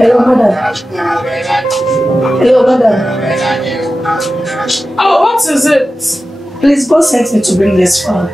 Hello, madam. Hello, madam. Oh, what is it? Please, God sent me to bring this file.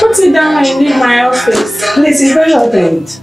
Put it down and leave my office. Please, it's very urgent.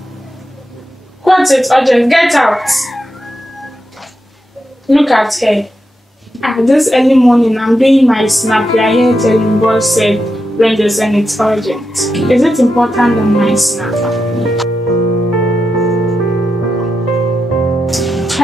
What's it urgent? Get out. Look at her. At this early morning, I'm doing my snap. You are here telling boss said Rangers and it's urgent. Is it important than my snap?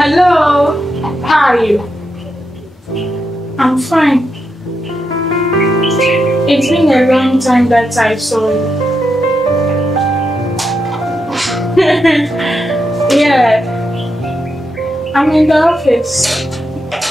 Hello. How are you? I'm fine. It's been a long time that I saw you. yeah. I'm in the office,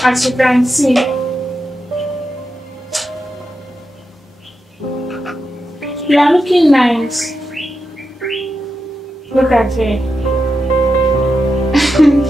as you can see. You are looking nice. Look at her.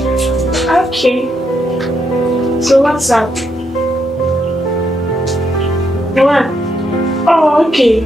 okay. So what's up? What? Oh, okay.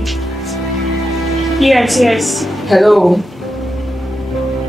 Yes, yes. Hello.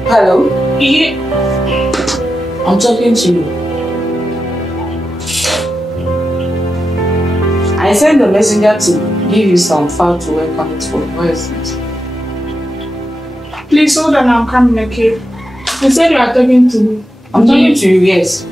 Hello. You, I'm talking to you. I sent the messenger to give you some file to welcome it for. Where is it? please hold on, I'm coming, okay? You said you are talking to me. I'm talking to you, yes.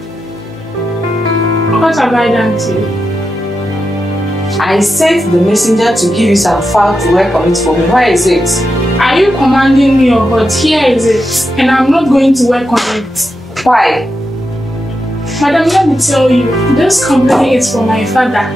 What have I done to you? I sent the messenger to give you some file to work on it for me. Where is it? Are you commanding me or what? Here is it. And I'm not going to work on it. Why? Madam, let me tell you, this company is for my father.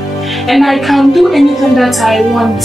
And I can do anything that I want.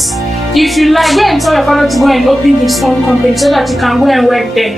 If you like, go and tell your father to go and open his own company so that you can go and work there.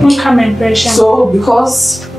Don't come and pressure. So, because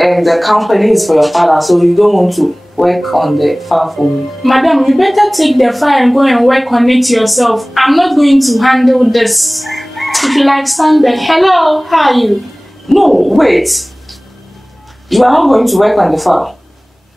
um, the company is for your father, so you don't want to work on the file for me. Madam, you better take the file and go and work on it yourself. I'm not going to handle this. If you like, stand there. Hello, how are you? No, wait. You are not going to work on the file.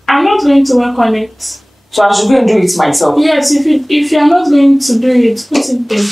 I'm not going to work on it. So I should go and do it myself. Yes, if you if you're not going to do it, put it there.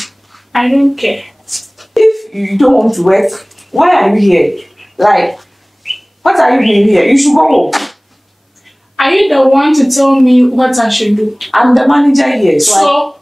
I don't care. If you don't want to work, why are you here? Like, what are you doing here? You should go home. Are you the one to tell me what I should do? I'm the manager here, so, I- So,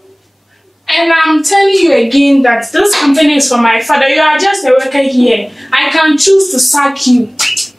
and I'm telling you again that this company is for my father. You are just a worker here. I can choose to sack you.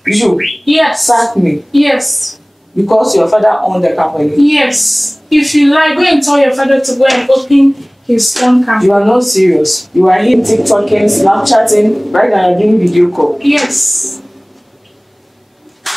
you Yes. sack me Yes. because your father owned the company. Yes. If you like, go and tell your father to go and open his own company. You are not serious. You are here TikToking, Snapchatting, right now you're doing video call. Yes.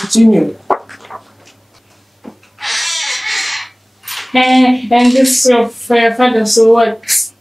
Continue. Eh, and this uh, for your father, so what?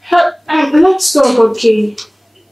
Hel- Um, let's talk, okay?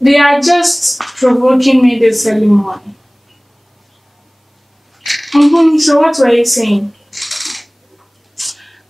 They are just provoking me this early morning. Mm-hmm. So what were you saying?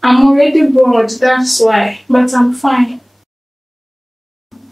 I'm already bored, that's why. But I'm fine.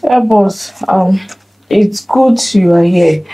Yeah, boss. Um, it's good you are here.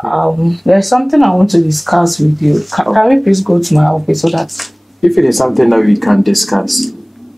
Um, there's something I want to discuss with you. Can, can we please go to my office so that? If it is something that we can discuss,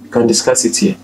we can discuss it here.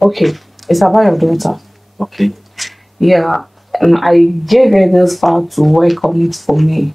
Okay, it's about your daughter. Okay. Yeah, um, I gave her this file to work on it for me.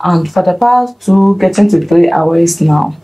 And for the past two, getting to three hours now,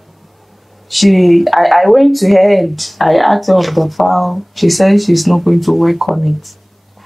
she, I, I went to her and I asked her of the file. She said she's not going to work on it.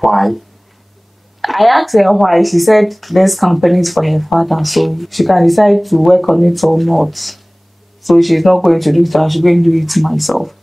Why? I asked her why. She said this company is for her father, so she can decide to work on it or not. So she's not going to do it, I should go and do it myself.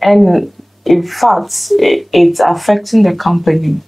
And in fact, it's affecting the company.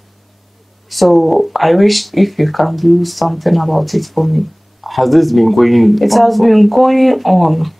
So I wish if you can do something about it for me. Has this been going It has for, been going on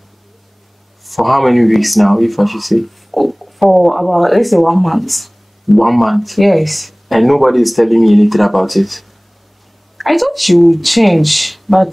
for how many weeks now, if I should say? for about let's say one month. One month. Yes. And nobody is telling me anything about it. I thought she would change, but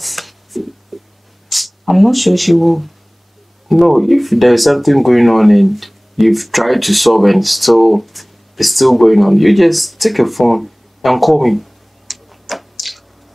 I'm not sure she will. No, if there is something going on and you've tried to solve and still it's still going on, you just take a phone and call me.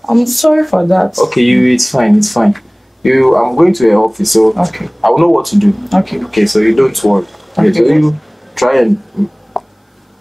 I'm sorry for that. Okay, you it's fine, it's fine. You I'm going to your office, so Okay. I will know what to do. Okay. Okay, so you don't worry. Okay, Okay. so you try and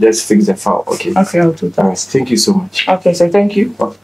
just fix the file. Okay. Okay, I'll do that. Thank you so much. Okay, so thank you. Oh.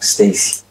Stacy.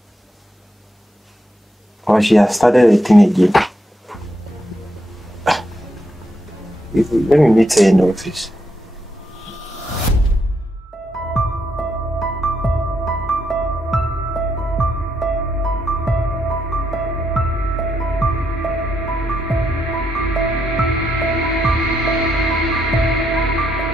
Oh, she has started a thing again. If- Let me meet her in the office.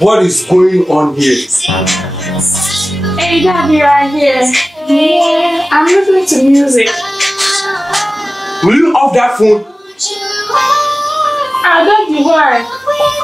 What is going on here? Hey, Daddy, right here. Yeah, I'm listening to music. Will you off that phone? Ah, Daddy, why?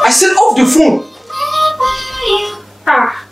I said off the phone. Ah,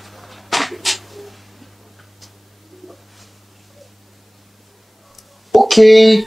Okay.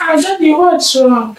ah, Daddy, what's wrong?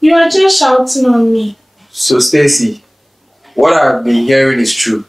You are just shouting on me. So Stacy, what I've been hearing is true.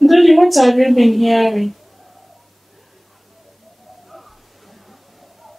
Daddy, what have you been hearing?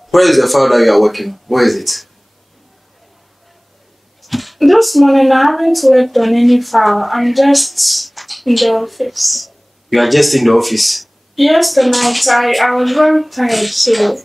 Where is the file that you are working on? Where is it? This morning I haven't worked on any file. I'm just in the office. You are just in the office. Yesterday night I, I was very tired, so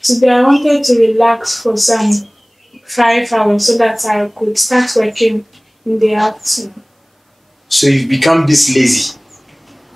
today I wanted to relax for some five hours so that I could start working in the afternoon. So you've become this lazy.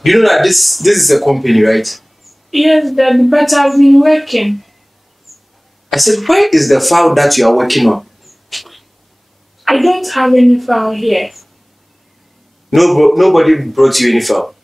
You know that this this is a company, right? Yes, Daddy, but I've been working. I said, where is the file that you are working on? I don't have any file here. No, bro, nobody brought you any file.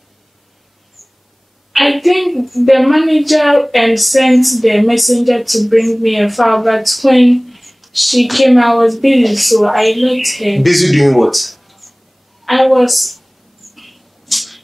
I think the manager um, sent the messenger to bring me a file, but when she came, I was busy, so I let her. Busy doing what? I was.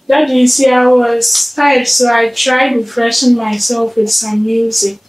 That you see, I was tired, so I tried refreshing myself with some music.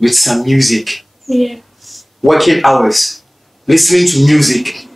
With some music. Yeah. Working hours. Listening to music.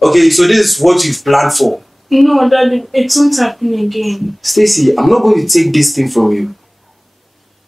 Okay, so this is what you've planned for. No, Daddy, it won't happen again. Stacy, I'm not going to take this thing from you.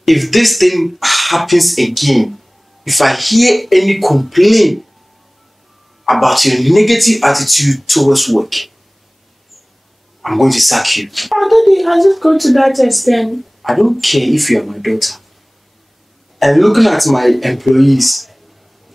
If this thing happens again, if I hear any complaint about your negative attitude towards work, I'm going to sack you. Oh, Daddy, has it go to that extent? I don't care if you are my daughter. And looking at my employees,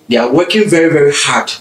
they are working very, very hard.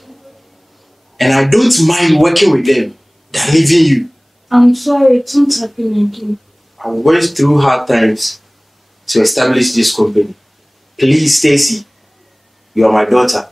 And I don't mind working with them than leaving you. I'm sorry, it won't happen again. I went through hard times to establish this company. Please, Stacy, you are my daughter.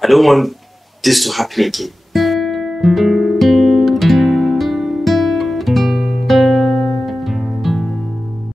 I don't want this to happen again.